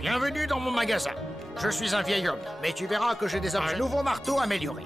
Bienvenue dans mon magasin. Je suis un vieil homme, mais tu verras que j'ai des. Un ah, nouveau marteau amélioré.